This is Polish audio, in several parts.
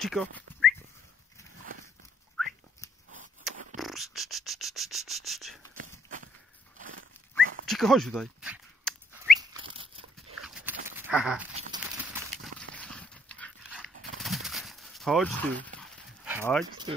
Chico. Chico, chodź tutaj. Chodź tu. Chodź tu.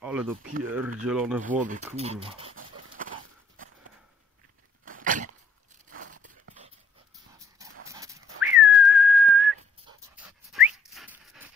Ale dopierdzielone wody, kurwa.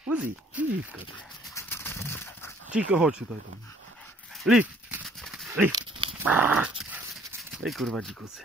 Uzi, dziwka ty. Cicho, chodź tutaj tam. Li! Li! Ej kurwa dzikusy.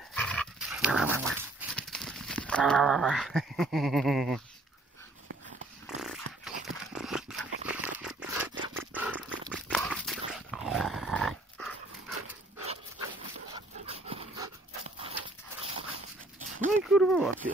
No i kurwa łapie.